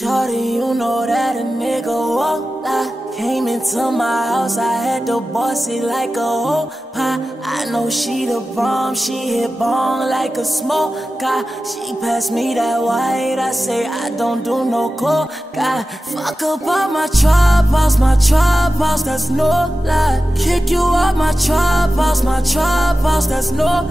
Shorty, you know that a nigga won't lie. Came into my house, I had to boss it like a whole pie. I know she the bomb, she hit bong like a smoke guy. She passed me that white, I say I don't do no coke. Fuck up all my trap house, my trap house, that's no lie. Kick you out my trap house, my trap house, that's no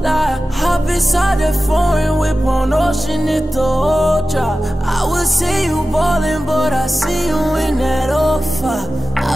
lie. Hop inside that foreign whip on ocean, it the whole drop. I would say you ballin', but I see you.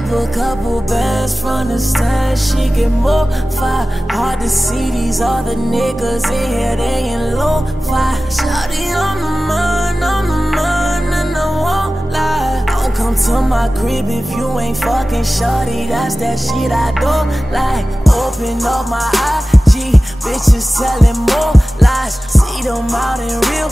Put couple bands from the stand, she get more fire. Hard to see these other niggas in here, they in low fire. Shawty on the mind, on the mind, and I won't lie. Don't come to my crib if you ain't fucking shorty, that's that shit I don't like. Open up my IG, bitches telling more lies. See them out in real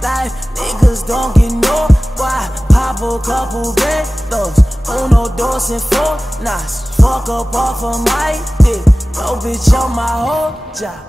life, niggas don't get no why. Pop a couple bandos, uno, dos, and four knots. Fuck up off of my dick, no bitch on my whole job.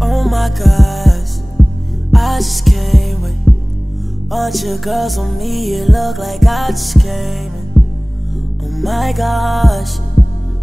Oh my gosh, I just came with bunch of girls on me. It look like I just came in. Oh my gosh,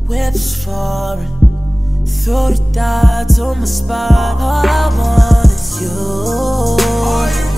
whips foreign. Throw the dots on my spot. All I want is you.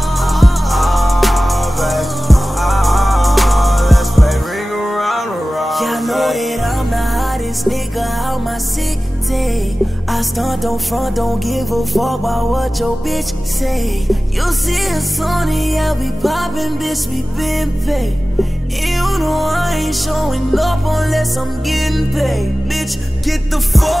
Know that I'm the hottest nigga out my city. I stunt, don't front, don't give a fuck about what your bitch say. You see us on it, yeah, we poppin', bitch, we been paid. And you know I ain't showing up unless I'm getting paid. Bitch, get the fuck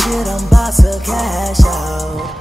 shit, I'm about to cash out.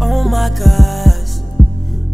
Oh my gosh,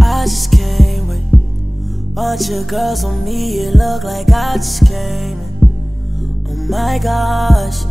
I just came with bunch of girls on me, it look like I just came in. Oh my gosh,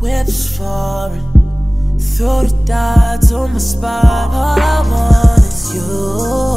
whips foreign, throw the dots on my spot. All I want is you.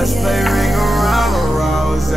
Let's play ring around the rose.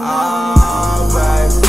Oh, babe.